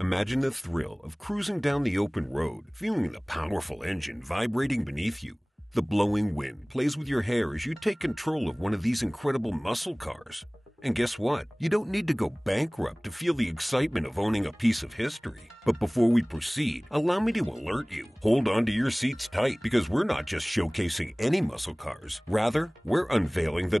Imagine the thrill of cruising down the open road, feeling the powerful engine vibrating beneath you. The blowing wind plays with your hair as you take control of one of these incredible muscle cars. And guess what? You don't need to go bankrupt to feel the excitement of owning a piece of history. But before we proceed, allow me to alert you. Hold on to your seats tight because we're not just showcasing any muscle cars. Rather, we're unveiling the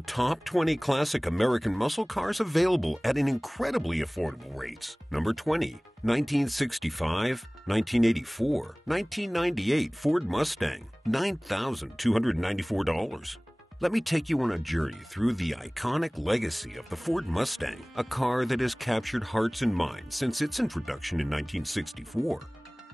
top 20 classic American muscle cars available at an incredibly affordable rates. Number 20, 1965, 1984, 1998 Ford Mustang, $9,294. Let me take you on a journey through the iconic legacy of the Ford Mustang, a car that has captured hearts and minds since its introduction in 1964.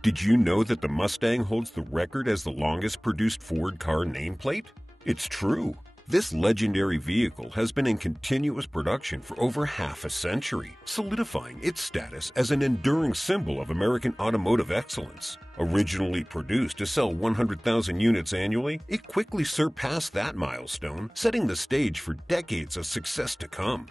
Did you know that the Mustang holds the record as the longest produced Ford car nameplate? It's true. This legendary vehicle has been in continuous production for over half a century, solidifying its status as an enduring symbol of American automotive excellence. Originally produced to sell 100,000 units annually, it quickly surpassed that milestone, setting the stage for decades of success to come.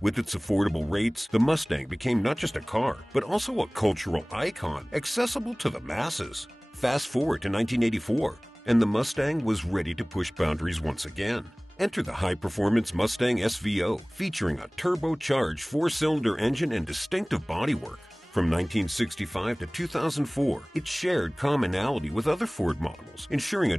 With its affordable rates, the Mustang became not just a car, but also a cultural icon accessible to the masses. Fast forward to 1984, and the Mustang was ready to push boundaries once again. Enter the high-performance Mustang SVO, featuring a turbocharged four-cylinder engine and distinctive bodywork. From 1965 to 2004, it shared commonality with other Ford models, ensuring a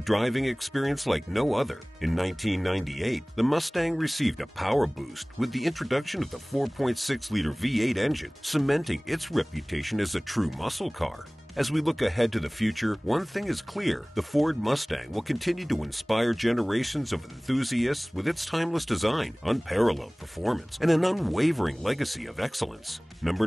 driving experience like no other. In 1998, the Mustang received a power boost with the introduction of the 4.6-liter V8 engine, cementing its reputation as a true muscle car. As we look ahead to the future, one thing is clear the Ford Mustang will continue to inspire generations of enthusiasts with its timeless design, unparalleled performance, and an unwavering legacy of excellence. Number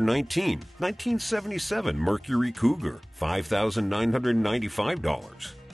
19, 1977 Mercury Cougar, $5,995.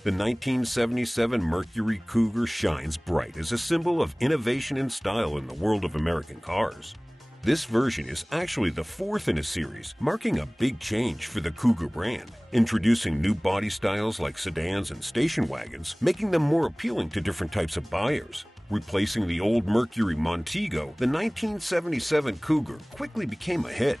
The 1977 Mercury Cougar shines bright as a symbol of innovation and style in the world of American cars. This version is actually the fourth in a series, marking a big change for the Cougar brand, introducing new body styles like sedans and station wagons, making them more appealing to different types of buyers. Replacing the old Mercury Montego, the 1977 Cougar quickly became a hit.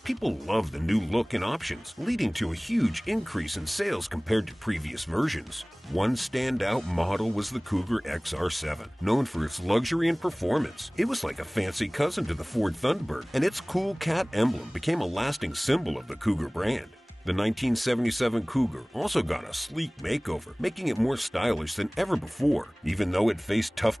People loved the new look and options, leading to a huge increase in sales compared to previous versions. One standout model was the Cougar XR7, known for its luxury and performance. It was like a fancy cousin to the Ford Thunderbird, and its cool cat emblem became a lasting symbol of the Cougar brand. The 1977 Cougar also got a sleek makeover, making it more stylish than ever before. Even though it faced tough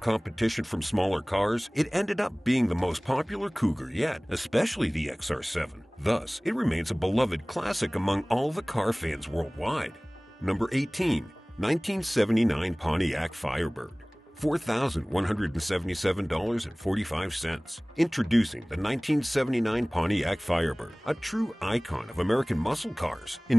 competition from smaller cars, it ended up being the most popular Cougar yet, especially the XR7. Thus, it remains a beloved classic among all the car fans worldwide. Number 18, 1979 Pontiac Firebird. $4,177.45. Introducing the 1979 Pontiac Firebird, a true icon of American muscle cars. In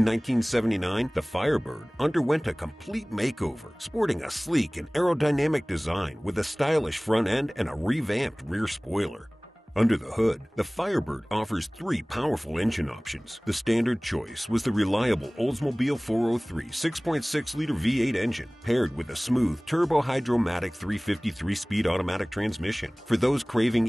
1979, the Firebird underwent a complete makeover, sporting a sleek and aerodynamic design with a stylish front end and a revamped rear spoiler. Under the hood, the Firebird offers three powerful engine options. The standard choice was the reliable Oldsmobile 403 6.6-liter V8 engine, paired with a smooth turbo-hydramatic 353-speed automatic transmission. For those craving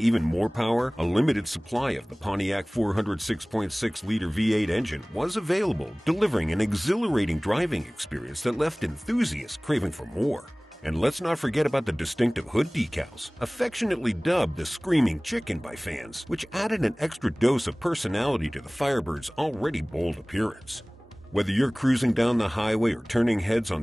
even more power, a limited supply of the Pontiac 400 6.6-liter V8 engine was available, delivering an exhilarating driving experience that left enthusiasts craving for more. And let's not forget about the distinctive hood decals, affectionately dubbed the Screaming Chicken by fans, which added an extra dose of personality to the Firebird's already bold appearance. Whether you're cruising down the highway or turning heads on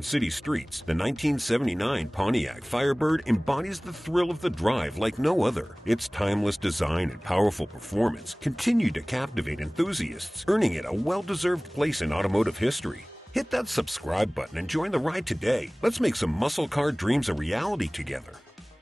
city streets, the 1979 Pontiac Firebird embodies the thrill of the drive like no other. Its timeless design and powerful performance continue to captivate enthusiasts, earning it a well-deserved place in automotive history. Hit that subscribe button and join the ride today. Let's make some muscle car dreams a reality together.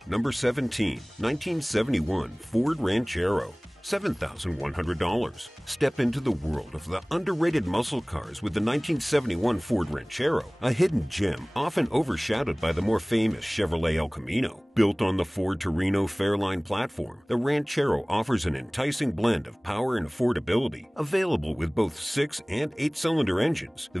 Number 17, 1971 Ford Ranchero. $7,100. Step into the world of the underrated muscle cars with the 1971 Ford Ranchero, a hidden gem often overshadowed by the more famous Chevrolet El Camino. Built on the Ford Torino Fairlane platform, the Ranchero offers an enticing blend of power and affordability. Available with both 6 and 8 cylinder engines, the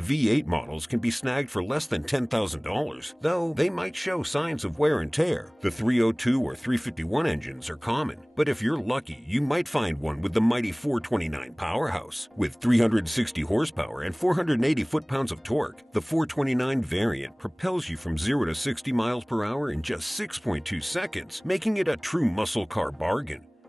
V8 models can be snagged for less than $10,000, though they might show signs of wear and tear. The 302 or 351 engines are common, but if you're lucky, you might find one with the mighty 429 powerhouse. With 360 horsepower and 480 foot pounds of torque, the 429 variant propels you from 0 to 60 miles per hour in just 6.2 seconds, making it a true muscle car bargain.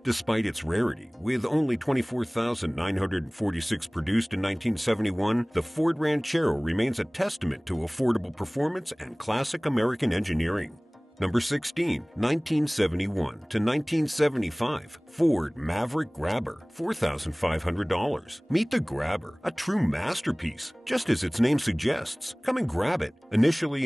Despite its rarity, with only 24,946 produced in 1971, the Ford Ranchero remains a testament to affordable performance and classic American engineering. Number 16, 1971 to 1975, Ford Maverick Grabber, $4,500. Meet the Grabber, a true masterpiece, just as its name suggests. Come and grab it. Initially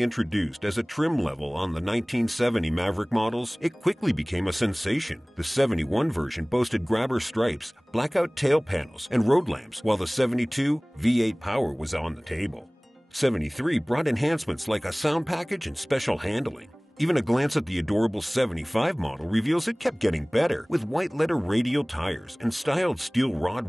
introduced as a trim level on the 1970 Maverick models, it quickly became a sensation. The 71 version boasted Grabber stripes, blackout tail panels, and road lamps, while the 72 V8 power was on the table. 73 brought enhancements like a sound package and special handling. Even a glance at the adorable 75 model reveals it kept getting better, with white letter radial tires and styled steel rod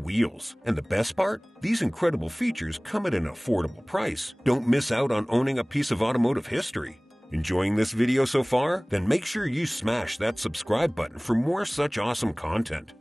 wheels. And the best part? These incredible features come at an affordable price. Don't miss out on owning a piece of automotive history. Enjoying this video so far? Then make sure you smash that subscribe button for more such awesome content.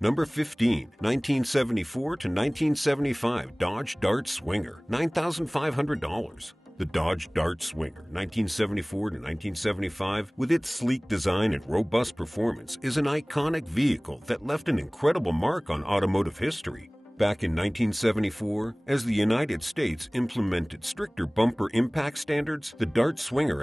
Number 15, 1974 to 1975 Dodge Dart Swinger, $9,500. The Dodge Dart Swinger 1974 to 1975, with its sleek design and robust performance, is an iconic vehicle that left an incredible mark on automotive history. Back in 1974, as the United States implemented stricter bumper impact standards, the Dart Swinger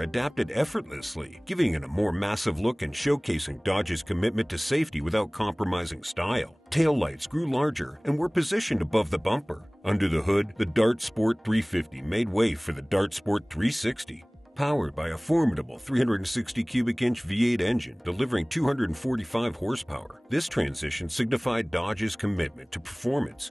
adapted effortlessly, giving it a more massive look and showcasing Dodge's commitment to safety without compromising style. Tail lights grew larger and were positioned above the bumper. Under the hood, the Dart Sport 350 made way for the Dart Sport 360, powered by a formidable 360 cubic inch V8 engine delivering 245 horsepower. This transition signified Dodge's commitment to performance,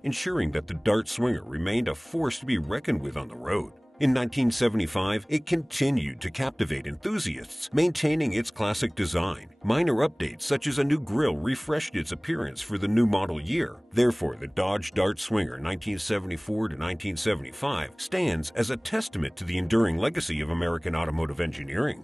ensuring that the Dart Swinger remained a force to be reckoned with on the road. In 1975, it continued to captivate enthusiasts, maintaining its classic design. Minor updates such as a new grille refreshed its appearance for the new model year. Therefore, the Dodge Dart Swinger 1974 to 1975 stands as a testament to the enduring legacy of American automotive engineering.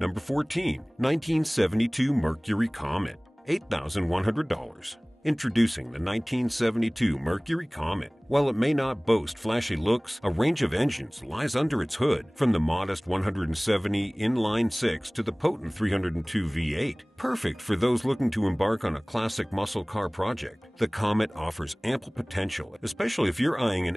Number 14, 1972 Mercury Comet, $8,100. Introducing the 1972 Mercury Comet. While it may not boast flashy looks, a range of engines lies under its hood, from the modest 170 inline 6 to the potent 302 V8. Perfect for those looking to embark on a classic muscle car project. The Comet offers ample potential, especially if you're eyeing an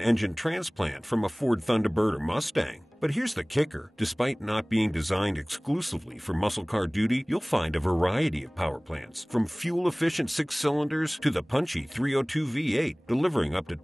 engine transplant from a Ford Thunderbird or Mustang. But here's the kicker despite not being designed exclusively for muscle car duty, you'll find a variety of power plants, from fuel efficient six cylinders to the punchy 302 V8, delivering up to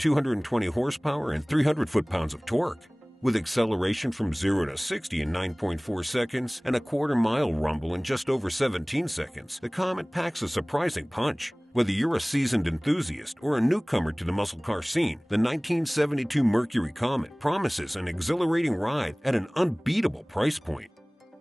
220 horsepower and 300 foot pounds of torque. With acceleration from 0 to 60 in 9.4 seconds and a quarter mile rumble in just over 17 seconds, the Comet packs a surprising punch. Whether you're a seasoned enthusiast or a newcomer to the muscle car scene, the 1972 Mercury Comet promises an exhilarating ride at an unbeatable price point.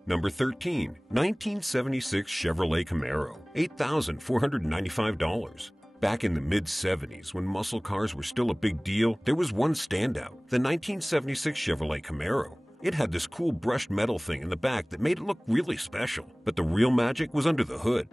Number 13, 1976 Chevrolet Camaro, $8,495. Back in the mid 70s, when muscle cars were still a big deal, there was one standout the 1976 Chevrolet Camaro. It had this cool brushed metal thing in the back that made it look really special, but the real magic was under the hood.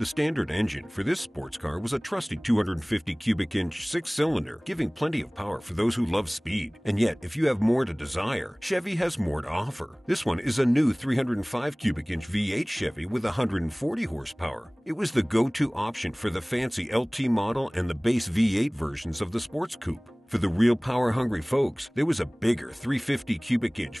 The standard engine for this sports car was a trusty 250 cubic inch six cylinder, giving plenty of power for those who love speed. And yet, if you have more to desire, Chevy has more to offer. This one is a new 305 cubic inch V8 Chevy with 140 horsepower. It was the go to option for the fancy LT model and the base V8 versions of the sports coupe. For the real power hungry folks, there was a bigger 350 cubic inch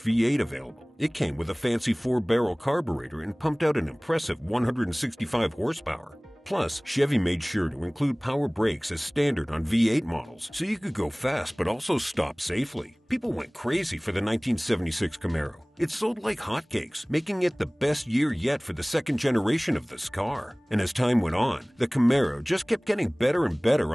V8 available. It came with a fancy four barrel carburetor and pumped out an impressive 165 horsepower. Plus, Chevy made sure to include power brakes as standard on V8 models, so you could go fast but also stop safely. People went crazy for the 1976 Camaro. It sold like hotcakes, making it the best year yet for the second generation of this car. And as time went on, the Camaro just kept getting better and better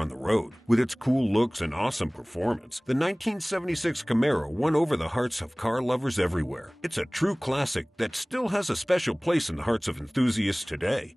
on the road. With its cool looks and awesome performance, the 1976 Camaro won over the hearts of car lovers everywhere. It's a true classic that still has a special place in the hearts of enthusiasts today.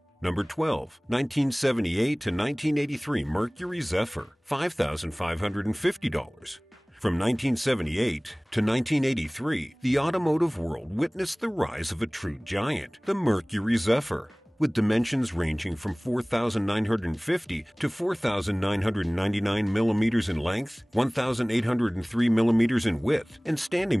Number 12, 1978 to 1983 Mercury Zephyr, $5,550. From 1978 to 1983, the automotive world witnessed the rise of a true giant, the Mercury Zephyr. With dimensions ranging from 4,950 to 4,999 millimeters in length, 1,803 millimeters in width, and standing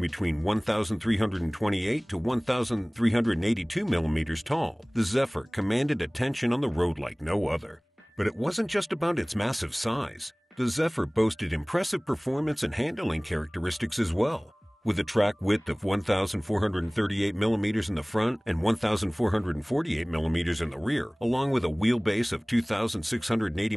between 1,328 to 1,382 millimeters tall, the Zephyr commanded attention on the road like no other. But it wasn't just about its massive size. The Zephyr boasted impressive performance and handling characteristics as well. With a track width of 1,438 millimeters in the front and 1,448 millimeters in the rear, along with a wheelbase of 2,680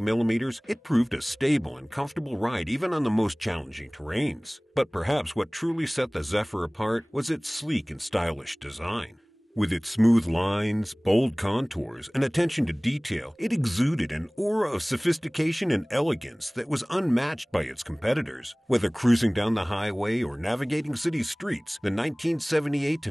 millimeters, it proved a stable and comfortable ride even on the most challenging terrains. But perhaps what truly set the Zephyr apart was its sleek and stylish design. With its smooth lines, bold contours, and attention to detail, it exuded an aura of sophistication and elegance that was unmatched by its competitors. Whether cruising down the highway or navigating city streets, the 1978 to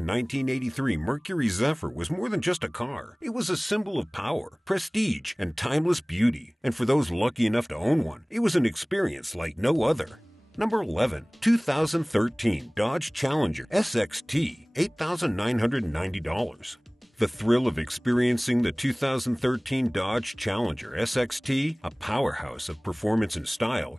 1983 Mercury Zephyr was more than just a car. It was a symbol of power, prestige, and timeless beauty. And for those lucky enough to own one, it was an experience like no other. Number 11, 2013 Dodge Challenger SXT, $8,990. The thrill of experiencing the 2013 Dodge Challenger SXT, a powerhouse of performance and style,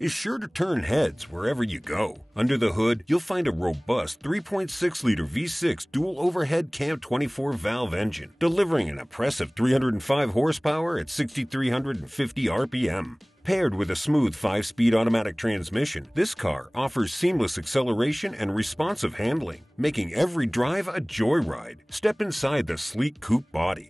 is sure to turn heads wherever you go. Under the hood, you'll find a robust 3.6 liter V6 dual overhead cam 24 valve engine, delivering an impressive 305 horsepower at 6,350 RPM. Paired with a smooth 5 speed automatic transmission, this car offers seamless acceleration and responsive handling, making every drive a joyride. Step inside the sleek coupe body,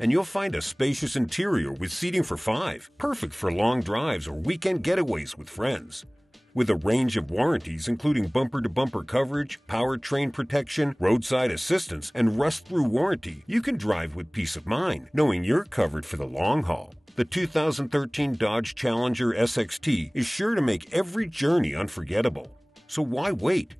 and you'll find a spacious interior with seating for five, perfect for long drives or weekend getaways with friends. With a range of warranties including bumper to bumper coverage, powertrain protection, roadside assistance, and rust through warranty, you can drive with peace of mind, knowing you're covered for the long haul. The 2013 Dodge Challenger SXT is sure to make every journey unforgettable. So why wait?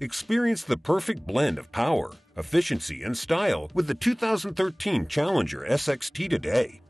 Experience the perfect blend of power, efficiency, and style with the 2013 Challenger SXT today.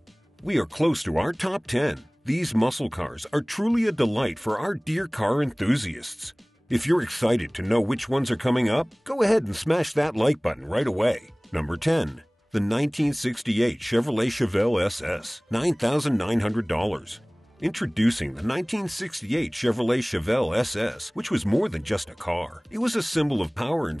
We are close to our top 10. These muscle cars are truly a delight for our dear car enthusiasts. If you're excited to know which ones are coming up, go ahead and smash that like button right away. Number 10. The 1968 Chevrolet Chevelle SS, $9,900. Introducing the 1968 Chevrolet Chevelle SS, which was more than just a car. It was a symbol of power and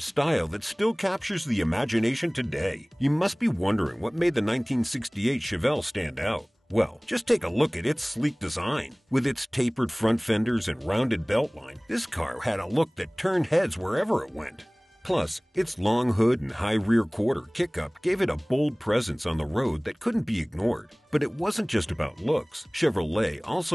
style that still captures the imagination today. You must be wondering what made the 1968 Chevelle stand out. Well, just take a look at its sleek design. With its tapered front fenders and rounded beltline, this car had a look that turned heads wherever it went. Plus, its long hood and high rear quarter kick-up gave it a bold presence on the road that couldn't be ignored. But it wasn't just about looks. Chevrolet also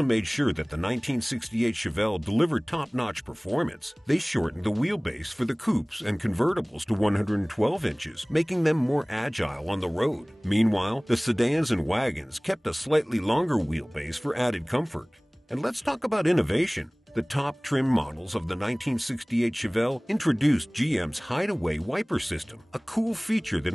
made sure that the 1968 Chevelle delivered top-notch performance. They shortened the wheelbase for the coupes and convertibles to 112 inches, making them more agile on the road. Meanwhile, the sedans and wagons kept a slightly longer wheelbase for added comfort. And let's talk about innovation. The top trim models of the 1968 Chevelle introduced GM's Hideaway wiper system, a cool feature that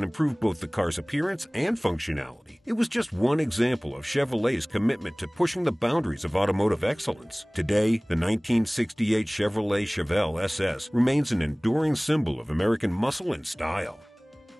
improved both the car's appearance and functionality. It was just one example of Chevrolet's commitment to pushing the boundaries of automotive excellence. Today, the 1968 Chevrolet Chevelle SS remains an enduring symbol of American muscle and style.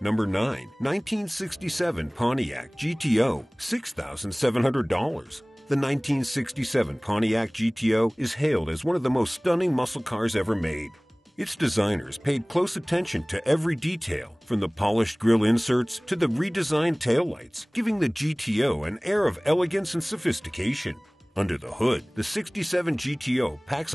Number 9, 1967 Pontiac GTO, $6,700. The 1967 Pontiac GTO is hailed as one of the most stunning muscle cars ever made. Its designers paid close attention to every detail, from the polished grille inserts to the redesigned taillights, giving the GTO an air of elegance and sophistication. Under the hood, the 67 GTO packs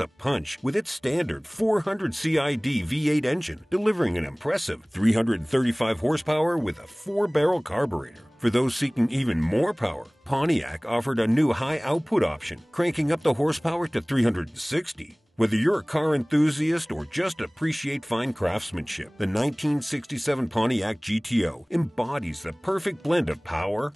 a punch with its standard 400 CID V8 engine, delivering an impressive 335 horsepower with a four barrel carburetor. For those seeking even more power, Pontiac offered a new high output option, cranking up the horsepower to 360. Whether you're a car enthusiast or just appreciate fine craftsmanship, the 1967 Pontiac GTO embodies the perfect blend of power,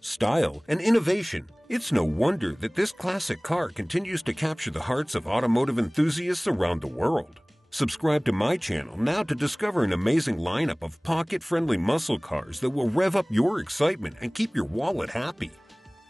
style, and innovation. It's no wonder that this classic car continues to capture the hearts of automotive enthusiasts around the world. Subscribe to my channel now to discover an amazing lineup of pocket friendly muscle cars that will rev up your excitement and keep your wallet happy.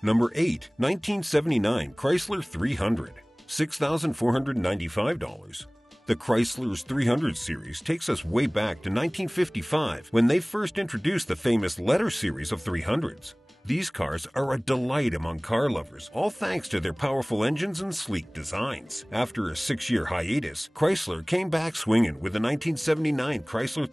Number 8, 1979 Chrysler 300. $6,495. The Chrysler's 300 series takes us way back to 1955 when they first introduced the famous letter series of 300s. These cars are a delight among car lovers, all thanks to their powerful engines and sleek designs. After a six year hiatus, Chrysler came back swinging with the 1979 Chrysler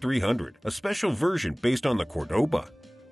300, a special version based on the Cordoba.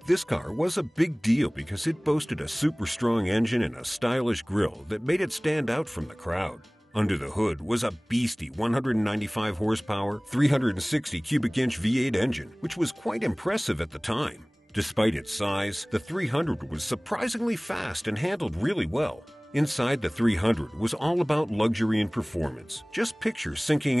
This car was a big deal because it boasted a super strong engine and a stylish grille that made it stand out from the crowd. Under the hood was a beastie 195 horsepower, 360 cubic inch V8 engine, which was quite impressive at the time. Despite its size, the 300 was surprisingly fast and handled really well. Inside the 300 was all about luxury and performance. Just picture sinking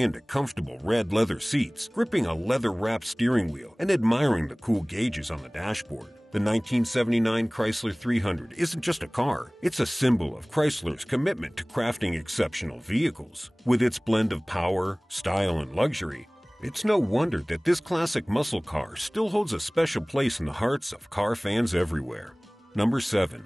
into comfortable red leather seats, gripping a leather wrapped steering wheel, and admiring the cool gauges on the dashboard. The 1979 Chrysler 300 isn't just a car, it's a symbol of Chrysler's commitment to crafting exceptional vehicles. With its blend of power, style, and luxury, it's no wonder that this classic muscle car still holds a special place in the hearts of car fans everywhere. Number 7,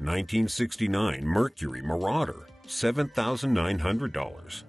1969 Mercury Marauder, $7,900.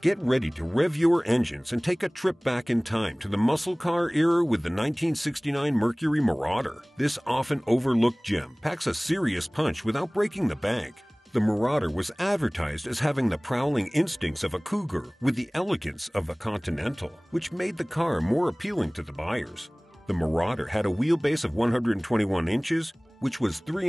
Get ready to rev your engines and take a trip back in time to the muscle car era with the 1969 Mercury Marauder. This often overlooked gem packs a serious punch without breaking the bank. The Marauder was advertised as having the prowling instincts of a cougar with the elegance of a Continental, which made the car more appealing to the buyers. The Marauder had a wheelbase of 121 inches, which was 3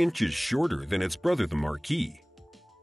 inches shorter than its brother the Marquis.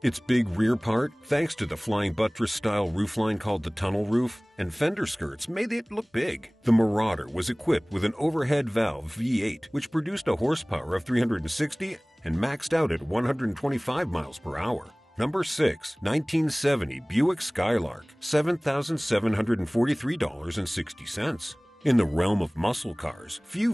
Its big rear part, thanks to the flying buttress style roofline called the tunnel roof, and fender skirts made it look big. The Marauder was equipped with an overhead valve V8, which produced a horsepower of 360 and maxed out at 125 miles per hour. Number 6, 1970 Buick Skylark, $7,743.60. In the realm of muscle cars, few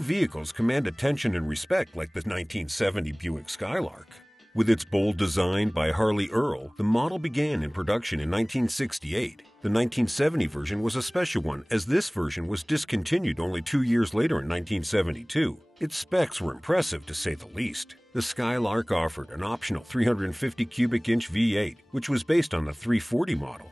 vehicles command attention and respect like the 1970 Buick Skylark. With its bold design by Harley Earl, the model began in production in 1968. The 1970 version was a special one, as this version was discontinued only two years later in 1972. Its specs were impressive to say the least. The Skylark offered an optional 350 cubic inch V8, which was based on the 340 model.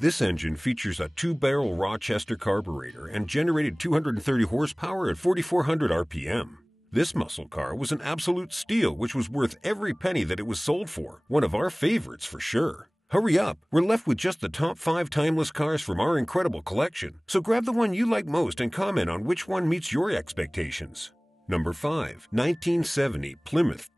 This engine features a two barrel Rochester carburetor and generated 230 horsepower at 4,400 RPM. This muscle car was an absolute steal, which was worth every penny that it was sold for. One of our favorites for sure. Hurry up, we're left with just the top 5 timeless cars from our incredible collection. So grab the one you like most and comment on which one meets your expectations. Number 5, 1970 Plymouth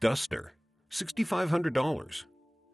Duster, $6,500.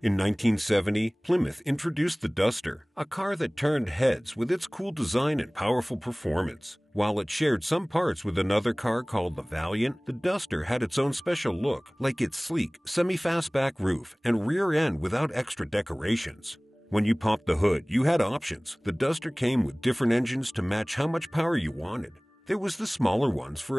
In 1970, Plymouth introduced the Duster, a car that turned heads with its cool design and powerful performance. While it shared some parts with another car called the Valiant, the Duster had its own special look, like its sleek, semi-fastback roof and rear end without extra decorations. When you popped the hood, you had options. The Duster came with different engines to match how much power you wanted. There was the smaller ones for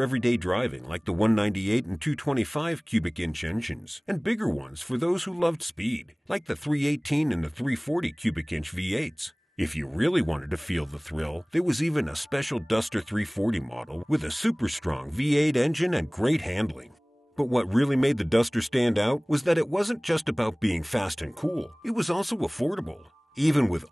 everyday driving, like the 198 and 225 cubic inch engines, and bigger ones for those who loved speed, like the 318 and the 340 cubic inch V8s. If you really wanted to feel the thrill, there was even a special Duster 340 model with a super strong V8 engine and great handling. But what really made the Duster stand out was that it wasn't just about being fast and cool, it was also affordable. Even with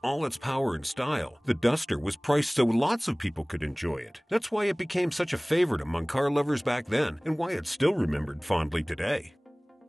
all its power and style, the Duster was priced so lots of people could enjoy it. That's why it became such a favorite among car lovers back then and why it's still remembered fondly today.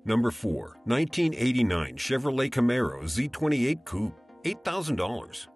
Number 4, 1989 Chevrolet Camaro Z28 Coupe, $8,000.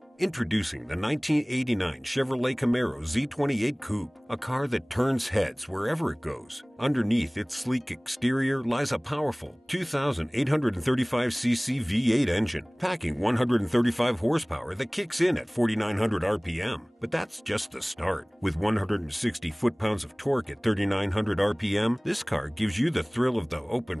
Introducing the 1989 Chevrolet Camaro Z28 Coupe, a car that turns heads wherever it goes. Underneath its sleek exterior lies a powerful 2,835cc V8 engine, packing 135 horsepower that kicks in at 4,900 RPM. But that's just the start. With 160 foot-pounds of torque at 3,900 RPM, this car gives you the thrill of the open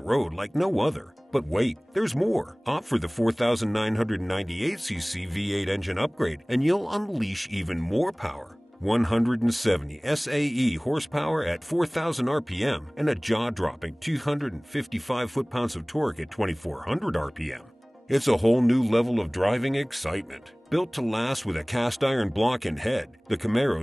road like no other. But wait, there's more. Opt for the 4,998cc V8 engine upgrade, and you'll unleash even more power. 170 SAE horsepower at 4,000 RPM and a jaw-dropping 255 foot-pounds of torque at 2,400 RPM. It's a whole new level of driving excitement. Built to last with a cast iron block and head, the Camaro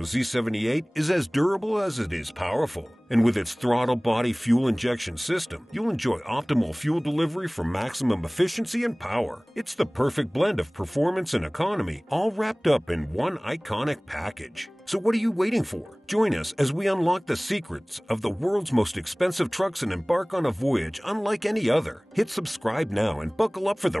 Z78 is as durable as it is powerful. And with its throttle body fuel injection system, you'll enjoy optimal fuel delivery for maximum efficiency and power. It's the perfect blend of performance and economy, all wrapped up in one iconic package. So what are you waiting for? Join us as we unlock the secrets of the world's most expensive trucks and embark on a voyage unlike any other. Hit subscribe now and buckle up for the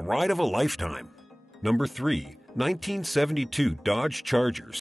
ride of a lifetime. Number 3. 1972 Dodge Charger